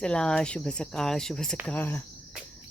चला शुभ सकाळ शुभ सकाळ.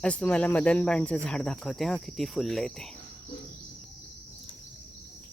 आज तुम्हाला मदनबाणचं झाड दाखवते हां किती फुललं आहे ते.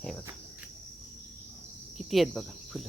हे बघा. किती आहेत बघा फुलं?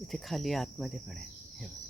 इथे खाली आतमध्ये पण आहे. हे बघा.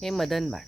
हे मदनबाण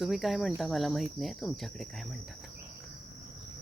तुम्ही काय म्हणता मला माहीत नाही तुमच्याकडे काय म्हणतात?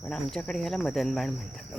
पण आमच्याकडे ह्याला मदनबाण म्हणतात.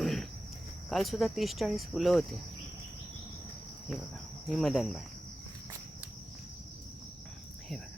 कालसुद्धा तीस चाळीस फुलं होती. हे बघा ही मदनबाण. हे बघा.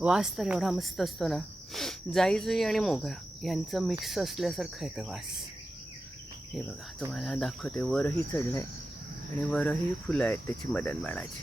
वास तर एवढा मस्त असतो ना. जाईजुई आणि मोगरा यांचं मिक्स असल्यासारखं आहे ते वास. हे बघा तुम्हाला दाखवते वरही चढलं आहे आणि वरही फुलं आहेत त्याची मदनबाणाची.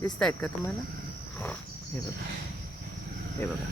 दिसत आहेत का तुम्हाला? हे बघा. हे बघा.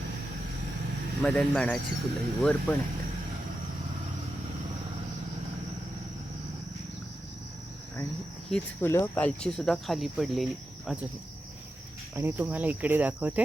मदन बाणाची फुलं ही वर पण आहेत. आणि हीच फुलं कालची सुद्धा खाली पडलेली अजूनही आणि तुम्हाला इकडे दाखवते.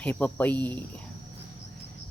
हे पपई.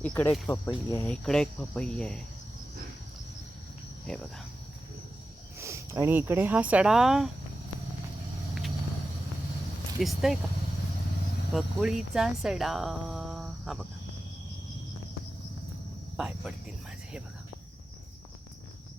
इकडे एक पपई आहे इकडे एक पपई आहे. हे बघा. आणि इकडे हा सडा. दिसतोय का? बकुळीचा सडा. हा बघा. पाय पडतील माझे हे बघा.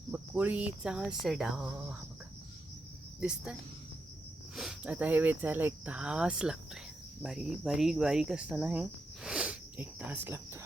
बकुळीचा सडा हा बघा. दिसतंय? आता हे वेचायला एक तास लागतोय. बारीक बारीक बारीक असतं ना हे एक तास लागतो.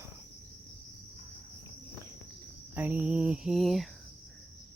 आणि ही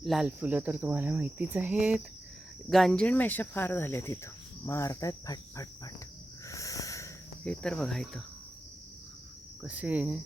लाल फुलं तर तुम्हाला माहितीच आहेत. गांजण मेशा फार झाल्या तिथं मारतायत फाट फाट फाट हे तर बघा इथं. कसे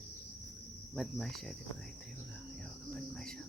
मधमाशा ते बघा इथे बघा. या बघा मधमाशा.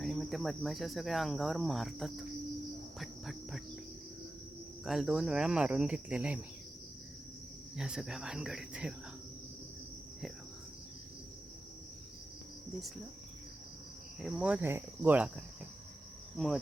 आणि मग त्या मधमाशा सगळ्या अंगावर मारतात. फट फट फट. काल दोन वेळा मारून घेतलेलं आहे मी. ह्या सगळ्या भानगडीत हे बघा. हे बघा. दिसलं? हे मध आहे गोळा करायचं मध.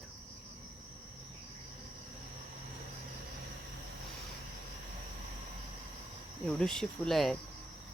एवढीशी फुलं आहेत.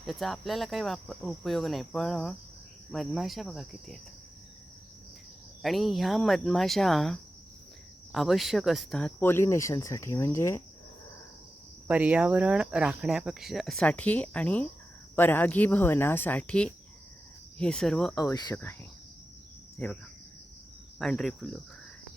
त्याचा आपल्याला काही वाप उपयोग नाही. पण मधमाशा बघा किती आहेत. आणि ह्या मधमाशा आवश्यक असतात पोलिनेशनसाठी. म्हणजे पर्यावरण राखण्यापेक्षा साठी आणि परागीभवनासाठी हे सर्व आवश्यक आहे. हे बघा. पांढरी फुलं.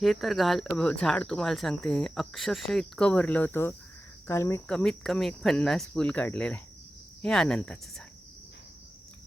हे तर घाल झाड तुम्हाला सांगते. अक्षरशः इतकं भरलं होतं. काल मी कमीत कमी एक पन्नास फूल काढलेलं आहे. हे अनंताचं झाड.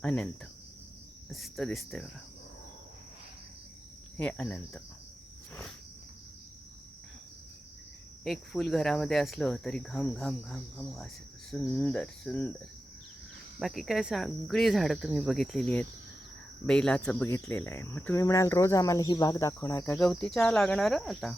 अनंत. मस्त दिसतंय बघा. हे अनंत. एक फूल घरामध्ये असलं तरी घम घम घम घम वास येतो. सुंदर सुंदर. बाकी काय सगळी झाडं तुम्ही बघितलेली आहेत. बेलाचं बघितलेलं आहे. मग तुम्ही म्हणाल रोज आम्हाला ही बाग दाखवणार का? गवती चहा लागणार आता.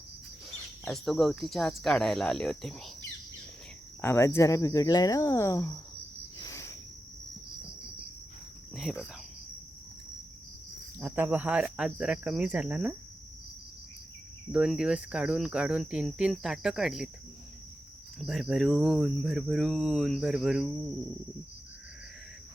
आज तो गवती चहाच काढायला आले होते मी. आवाज जरा बिघडला आहे ना. हे बघा. आता बहार आज जरा कमी झाला ना. दोन दिवस काढून काढून तीन तीन ताटं काढलीत. भरभरून भरभरून भरभरून.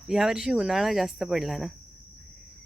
यावर्षी उन्हाळा जास्त पडला ना.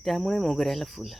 त्यामुळे मोगऱ्याला फुलं.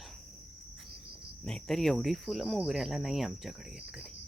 नाहीतर एवढी फुलं मोगऱ्याला नाही आमच्याकडे येत कधी.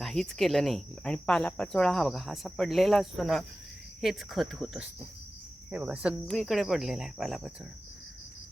काहीच केलं नाही. आणि पालापाचोळा हा बघा हा असा पडलेला असतो ना हेच खत होत असतं. हे बघा सगळीकडे पडलेला आहे पालापाचोळा.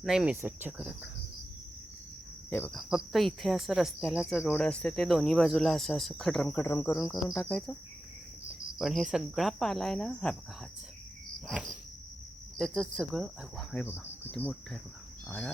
नाही मी स्वच्छ करत. हे बघा फक्त इथे असं रस्त्यालाच रोड असते ते दोन्ही बाजूला असं असं खडरम खडरम करून करून टाकायचं. पण हे सगळा पाला आहे ना हा बघा हाच. त्याचंच सगळं हे बघा किती मोठं आहे बघा. आरा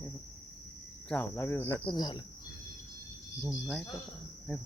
हे बघा चावला बिवला तर झालं. भुंगा आहे का हे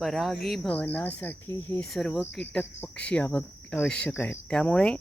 परागी भवनासाठी हे सर्व कीटक पक्षी आव आवश्यक आहेत. त्यामुळे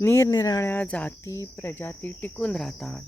निरनिराळ्या जाती प्रजाती टिकून राहतात.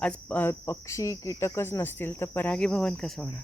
आज प पक्षी कीटकच नसतील तर परागीभवन कसं होणार?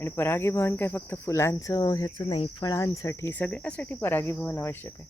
आणि परागीभवन काय फक्त फुलांचं ह्याचं नाही फळांसाठी सगळ्यासाठी परागीभवन आवश्यक आहे.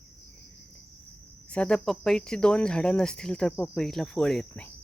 साधं पपईची दोन झाडं नसतील तर पपईला फळ येत नाही.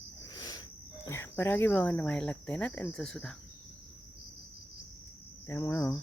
परागीभवन व्हायला लागतंय ना त्यांचंसुद्धा त्यामुळं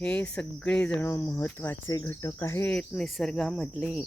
हे सगळेजण महत्त्वाचे घटक आहेत निसर्गामधले.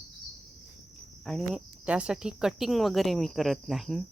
आणि त्यासाठी कटिंग वगैरे मी करत नाही.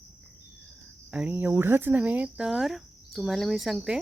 आणि एवढंच नव्हे तर तुम्हाला मी सांगते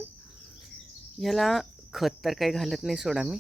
ह्याला खत तर काही घालत नाही सोडा मी.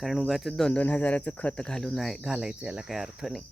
कारण उगाच दोन दोन हजाराचं खत घालून आहे घालायचं याला काही अर्थ नाही.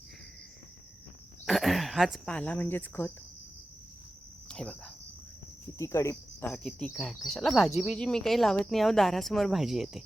हाच पाला म्हणजेच खत. हे बघा. किती कढीपत्ता किती काय कशाला भाजी बिजी मी काही लावत नाही अहो दारासमोर भाजी येते.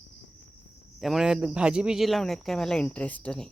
त्यामुळे भाजी बिजी लावण्यात काय मला इंटरेस्ट नाही.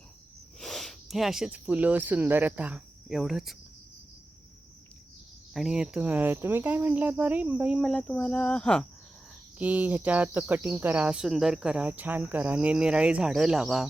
हे असेच फुलं सुंदरता एवढंच. आणि तु तुम्ही काय म्हटलं बरे बाई मला तुम्हाला हां की ह्याच्यात कटिंग करा सुंदर करा छान करा निरनिराळी झाडं लावा.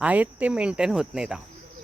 आहेत ते मेंटेन होत नाहीत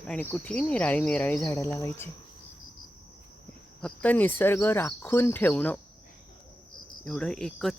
आणि कुठली निराळी निराळी झाडं लावायची? फक्त निसर्ग राखून ठेवणं. एवढं एकच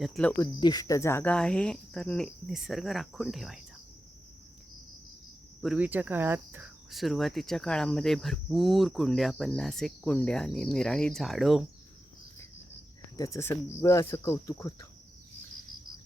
यातलं उद्दिष्ट जागा आहे तर नि निसर्ग राखून ठेवायचा. पूर्वीच्या काळात सुरुवातीच्या काळामध्ये भरपूर कुंड्या पन्नास एक कुंड्या आणि निराळी झाडं. त्याचं सगळं असं कौतुक होतं.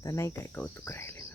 आता नाही काय कौतुक राहिलेलं.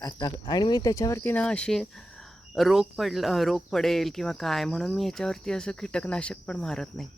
आता आणि मी त्याच्यावरती ना अशी रोग पडला रोग पडेल किंवा काय म्हणून मी ह्याच्यावरती असं कीटकनाशक पण मारत नाही.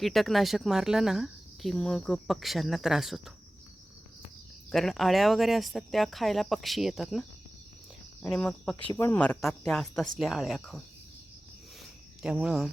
कीटकनाशक मारलं ना की मग पक्ष्यांना त्रास होतो. कारण आळ्या वगैरे असतात त्या खायला पक्षी येतात ना. आणि मग पक्षी पण मरतात त्या तसल्या आळ्या खाऊन. त्यामुळं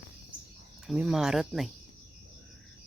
मी मारत नाही.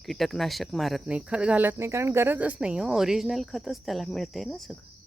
कीटकनाशक मारत नाही खत घालत नाही कारण गरजच नाही हो. ओरिजिनल खतच त्याला मिळते ना सगळं.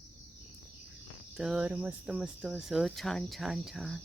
तर मस्त मस्त असं छान छान छान.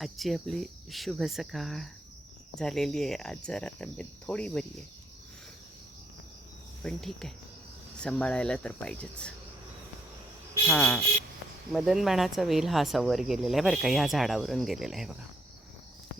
आजची आपली शुभ सकाळ झालेली आहे. आज जरा तब्येत थोडी बरी आहे. पण ठीक आहे. सांभाळायला तर पाहिजेच. हां मदन बाणाचा वेल हा असा वर गेलेला आहे बरं का. ह्या झाडावरून गेलेला आहे बघा.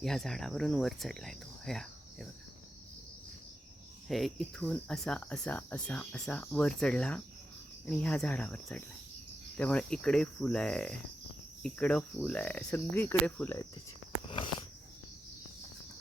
ह्या झाडावरून वर चढला आहे तो. ह्या हे बघा. हे इथून असा असा असा असा वर चढला आणि ह्या झाडावर चढला आहे त्यामुळे इकडे फुल आहे इकडं फुल आहे सगळीकडे फुलं आहेत त्याची.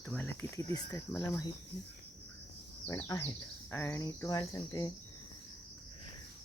तुम्हाला किती दिसत आहेत मला माहीत नाही पण आहेत. आणि तुम्हाला सांगते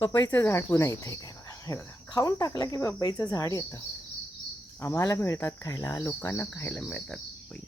पपईचं झाड पुन्हा इथे आहे काय बघा हे बघा. खाऊन टाकलं की पपईचं झाड येतं. आम्हाला मिळतात खायला लोकांना खायला मिळतात पपई.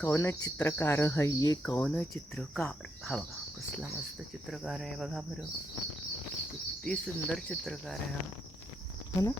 कौन चित्रकार हय्ये कौन चित्रकार? हा बघा कसला मस्त चित्रकार आहे बघा बरं. किती सुंदर चित्रकार आहे हा. हो ना?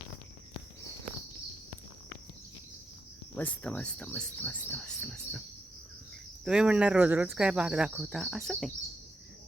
मस्त मस्त मस्त मस्त मस्त मस्त. तुम्ही म्हणणार रोज रोज काय बाग दाखवता? असं नाही.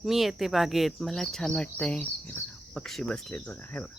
मी येते बागेत मला छान वाटतंय. हे बघा पक्षी बसलेत बघा हे बघा.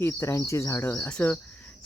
ही इतरांची झाडं असं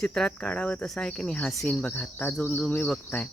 चित्रात काढावं तसं आहे की नाही? हा सीन बघा आता जो तुम्ही बघताय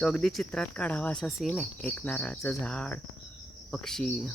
तो अगदी चित्रात काढावा असा सीन आहे. एक नारळाचं झाड पक्षी.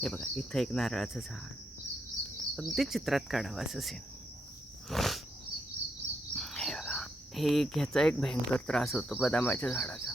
हे बघा इथं एक नारळाचं झाड. अगदी चित्रात काढावं असं सीन हे बघा हे एक ह्याचा एक भयंकर त्रास होतो बदामाच्या झाडाचा.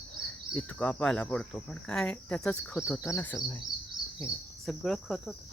इतका पाला पडतो पण काय त्याचंच खत होतं ना सगळं. हे सगळं खत होतं.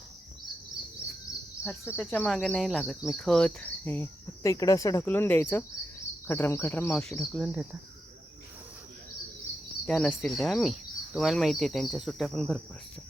फारसं त्याच्यामागे नाही लागत. मी खत हे फक्त इकडं असं ढकलून द्यायचं. खटरम खटरम मावशी ढकलून देतात. त्या नसतील तेव्हा मी. तुम्हाला माहिती आहे त्यांच्या सुट्ट्या पण भरपूर असतात.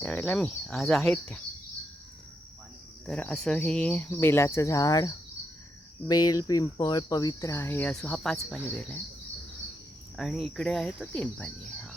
त्यावेळेला मी आज आहेत त्या. तर असं हे बेलाचं झाड बेल पिंपळ पवित्र आहे असं हा पाच पाणी बेल आहे. आणि इकडे आहे तो तीन पाणी आहे हा.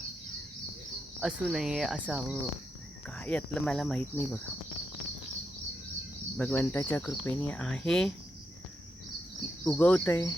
असू नये असावं काय यातलं मला माहीत नाही बघा. भगवंताच्या कृपेने आहे. उगवतं आहे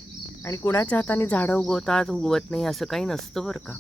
आणि कुणाच्या हाताने झाडं उगवतात उगवत नाही असं काही नसतं बरं का.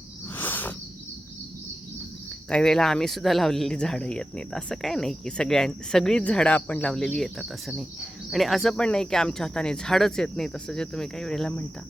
काही वेळेला आम्हीसुद्धा लावलेली झाडं येत नाहीत. असं काय नाही की सगळ्यां सगळीच झाडं आपण लावलेली येतात असं नाही. आणि असं पण नाही की आमच्या हाताने झाडच येत नाहीत असं जे तुम्ही काही वेळेला म्हणता.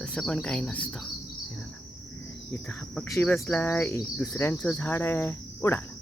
तसं पण काही नसतं. इथं हा पक्षी बसला एक दुसऱ्यांचं झाड आहे. उडाला.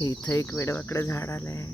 इथं एक वेडवाकडं झाड आलं आहे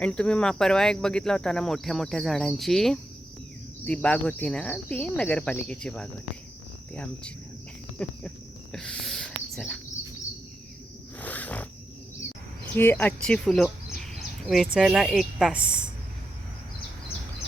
आणि तुम्ही मा परवा एक बघितला होता ना मोठ्या मोठ्या झाडांची? ती बाग होती ना ती नगरपालिकेची बाग होती. ती आमची. चला. ही आजची फुलं वेचायला एक तास.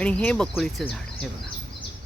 आणि हे बकुळीचं झाड हे बघा.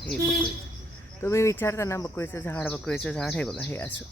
हे बकुळीचं. तुम्ही विचारताना बकुळीचं झाड बकुळीचं झाड हे बघा हे असं.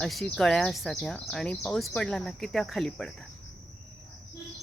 अशी कळ्या असतात ह्या आणि पाऊस पडला ना की त्या खाली पडतात.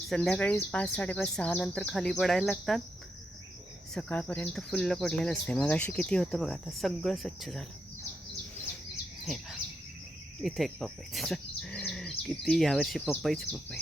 संध्याकाळी पाच साडेपाच सहा नंतर खाली पडायला लागतात. सकाळपर्यंत फुल्ल पडलेलं असते मग अशी किती होतं बघा आता सगळं स्वच्छ झालं. हे बघा इथे एक पपईचं किती यावर्षी पपईच पपई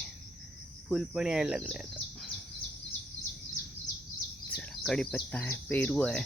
फुल पण यायला लागलं आता. चला कढीपत्ता आहे पेरू आहे.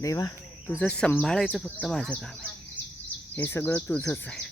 देवा तुझं सांभाळायचं फक्त माझं काम आहे. हे सगळं तुझंच आहे.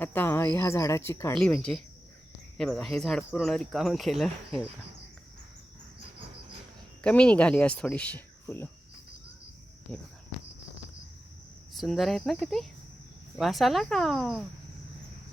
आता ह्या झाडाची काढली म्हणजे हे बघा हे झाड पूर्ण रिकामं केलं. हे बघा. कमी निघाली आज थोडीशी. फुलं. हे बघा. सुंदर आहेत ना किती? वास आला का?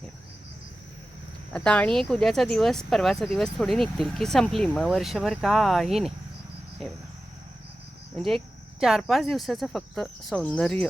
हे बघा. आता आणि एक उद्याचा दिवस परवाचा दिवस थोडी निघतील की संपली. मग वर्षभर काही नाही. हे बघा. म्हणजे एक चार पाच दिवसाचं फक्त सौंदर्य.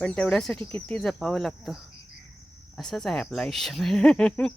पण तेवढ्यासाठी किती जपावं लागतं? असंच आहे आपलं आयुष्य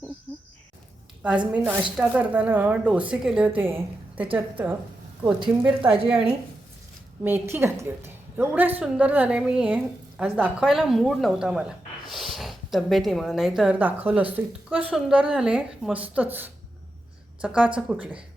आज मी नाश्ता करताना डोसे केले होते. त्याच्यात कोथिंबीर ताजी आणि मेथी घातली होती. एवढे सुंदर झाले मी. आज दाखवायला मूड नव्हता मला. तब्येतीमुळे. नाही तर दाखवलं असतं. इतकं सुंदर झाले. मस्तच. चकाचक उठले.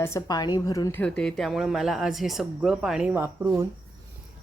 असं पाणी भरून ठेवते. त्यामुळे मला आज हे सगळं पाणी वापरून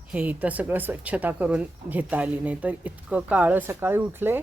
हे इथं सगळं स्वच्छता करून घेता आली. नाही तर इतकं काळं सकाळी उठले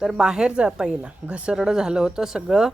तर बाहेर जाता येईना. घसरडं झालं होतं सगळं.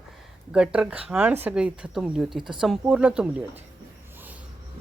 गटर घाण सगळी इथं तुंबली होती. इथं संपूर्ण तुंबली होती.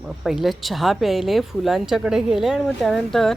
मग पहिलं चहा प्यायले फुलांच्याकडे गेले आणि मग त्यानंतर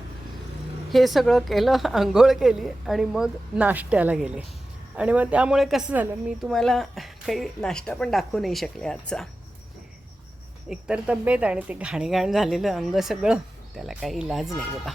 हे सगळं केलं आंघोळ केली आणि मग नाश्त्याला गेले. आणि मग त्यामुळे कसं झालं मी तुम्हाला काही नाश्ता पण दाखवू नाही शकले आजचा. एकतर तब्येत आणि ते घाणीघाण झालेलं अंग सगळं त्याला काही इलाज नाही बघा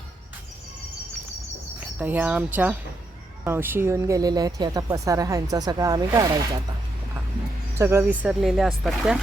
आता ह्या आमच्या मावशी येऊन गेलेल्या आहेत हे आता पसारा ह्यांचा सगळा आम्ही काढायचा आता. हा. सगळं विसरलेले असतात त्या.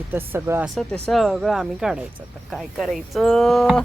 इथं सगळं असं ते सगळं आम्ही काढायचं. आता काय करायचं?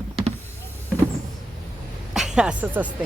असंच असते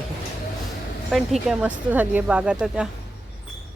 पण ठीक आहे मस्त झाली आहे बाग. आता त्या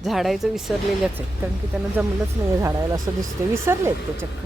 झाडायचं विसरलेल्याच आहेत कारण की त्यांना जमलंच नाही झाडायला. असं दिसते विसरले आहेत ते चक्क.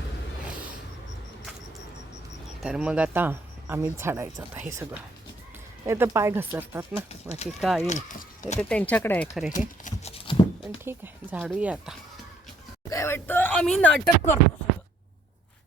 तर मग आता आम्हीच झाडायचं आता हे सगळं. ते तर पाय घसरतात ना. बाकी काही नाही. ते ते त्यांच्याकडे आहे खरे हे. पण ठीक आहे. झाडूया आता. काय वाटतं? आम्ही नाटक करतो.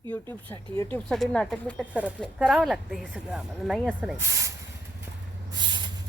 यूट्यूबसाठी यूट्यूबसाठी नाटक बिटक करत नाही. करावं लागतं हे सगळं आम्हाला. नाही असं नाही.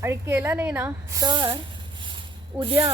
आणि केलं नाही ना तर उद्या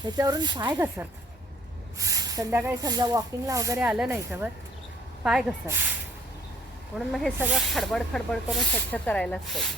ह्याच्यावरून पाय घसरतात. संध्याकाळी समजा वॉकिंगला वगैरे आलं नाही त्यावर पाय घसरतात. म्हणून मग हे सगळं खडबड खडबड करून स्वच्छ करायलाच पाहिजे.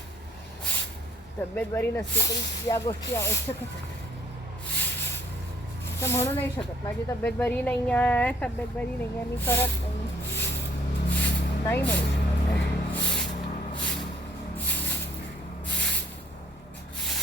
तब्येत बरी नसते तरी या गोष्टी आवश्यकच आहेत. असं म्हणू नाही शकत. माझी तब्येत बरी नाही आहे तब्येत बरी नाही आहे मी करत नाही. नाही म्हणू शकत.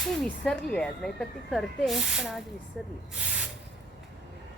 ती विसरली आहे आज नाही तर ती करते पण आज विसरली.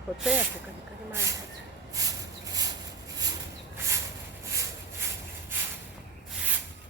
होतंय असं कधी कधी माणसाचं.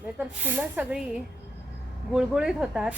नाहीतर फुलं सगळी गुळगुळीत होतात.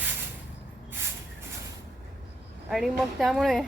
आणि मग त्यामुळे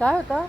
काय होतं?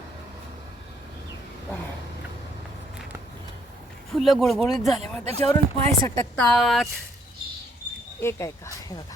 फुलं गुळगुळीत झाल्यामुळे त्याच्यावरून पाय सटकतात. एक आहे का? हे बघा.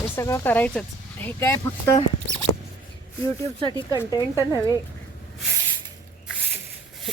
हे सगळं करायचंच. हे काय फक्त यूट्यूबसाठी कंटेंट नव्हे.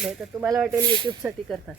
नाही तर तुम्हाला वाटेल यूट्यूबसाठी करतात.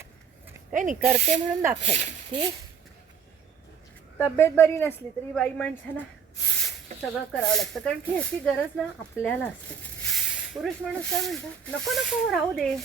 काही नाही करते म्हणून दाखवलं. की तब्येत बरी नसली तरी बाई माणसांना सगळं करावं लागतं. कारण की ह्याची गरज ना आपल्याला असते. पुरुष माणूस काय म्हणतात नको नको राहू दे.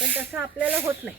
पण तसं आपल्याला होत नाही.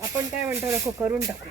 आपण काय म्हणतो नको करून टाकू.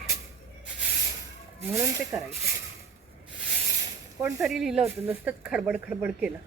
म्हणून ते करायचं. कोणतरी लिहिलं होतं नुसतंच खडबड खडबड केलं.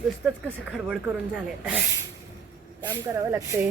नुसतंच कसं खडबड करून झाले काम करावं लागते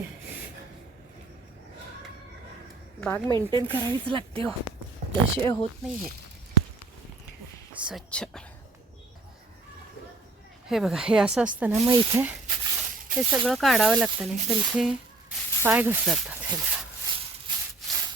बाग मेंटेन करावीच लागते हो. त्याशिवाय होत नाही आहे स्वच्छ. हे बघा हे असं असतं ना मग इथे? हे सगळं काढावं लागतं नाही तर इथे पाय घसरतात हे बघा.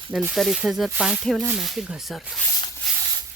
नंतर इथं जर पाय ठेवला ना की घसरतो.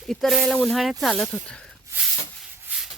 इतर वेळेला उन्हाळ्यात चालत होतं.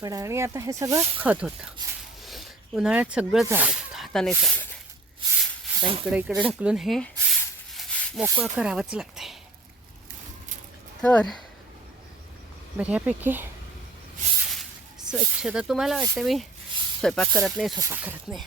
पण आणि आता हे सगळं खत होतं. उन्हाळ्यात सगळं चालत होतं हाताने चालत. आता इकडे इकडे ढकलून हे मोकळं करावंच लागते तर बऱ्यापैकी स्वच्छता तुम्हाला वाटते मी स्वयंपाक करत नाही स्वयंपाक करत नाही.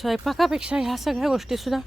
स्वयंपाकापेक्षा ह्या सगळ्या गोष्टीसुद्धा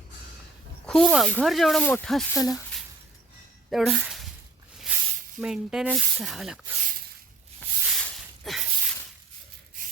खूप घर जेवढं मोठं असतं ना तेवढं मेंटेनन्स करावा लागतो.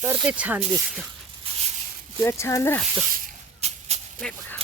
तर ते छान दिसतं. किंवा छान राहतं. बघा.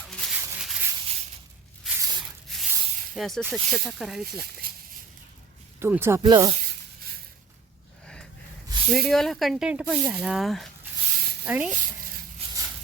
हे असं स्वच्छता करावीच लागते. तुमचं आपलं. व्हिडिओला कंटेंट पण झाला. आणि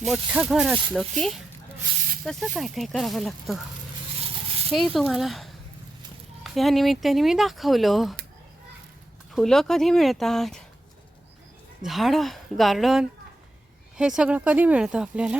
मोठं घर असलं की कसं काय काय करावं लागतं? हेही तुम्हाला या निमित्ताने मी दाखवलं. फुलं कधी मिळतात? झाडं गार्डन हे सगळं कधी मिळतं आपल्याला?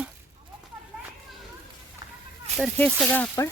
तर हे सगळं आपण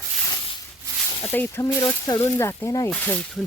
आता इथं मी रोज चढून जाते ना इथं इथून.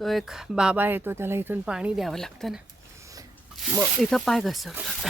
तो एक बाबा येतो त्याला इथून पाणी द्यावं लागतं ना. मग इथं पाय घसरतो.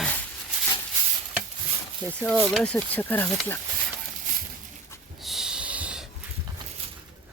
हे सगळं स्वच्छ करावंच लागतं.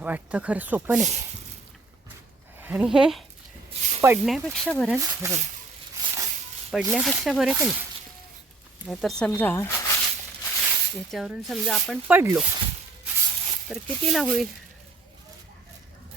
वाटतं खरं सोपं नाही. आणि हे पडण्यापेक्षा बरं ना पडण्यापेक्षा बरं का नाही? नाहीतर समजा याच्यावरून समजा आपण पडलो. तर कितीला होईल?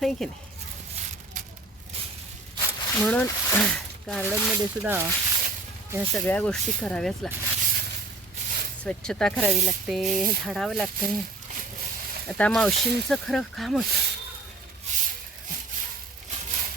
नाही की नाही? म्हणून गार्डनमध्ये सुद्धा ह्या सगळ्या गोष्टी कराव्याच लागतात. स्वच्छता करावी लागते झाडावं लागते. आता मावशींचं खरं काम होतं.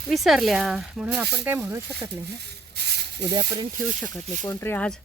विसरल्या म्हणून आपण काय म्हणू शकत नाही ना? उद्यापर्यंत ठेवू शकत नाही. कोणतरी आज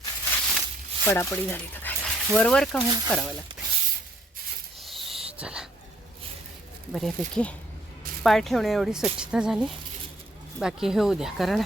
पडापडी झाली तर काय? वरवर का होणं करावं लागतं. चला. बऱ्यापैकी पाय ठेवण्या एवढी स्वच्छता झाली. बाकी हे उद्या कारण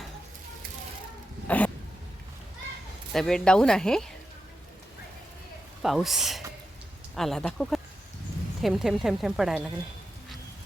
तब्येत डाऊन आहे. पाऊस आला. दाखव का? थेंब थेंब थेंब थेंब पडायला लागले.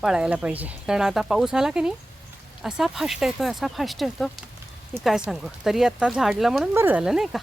पळायला पाहिजे. कारण आता पाऊस आला की नाही? असा फास्ट येतो असा फास्ट येतो की काय सांगू? तरी आत्ता झाडलं म्हणून बरं झालं नाही का?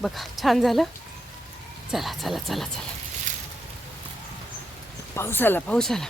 बघा छान झालं. चला चला चला चला. पाऊस आला पाऊस आला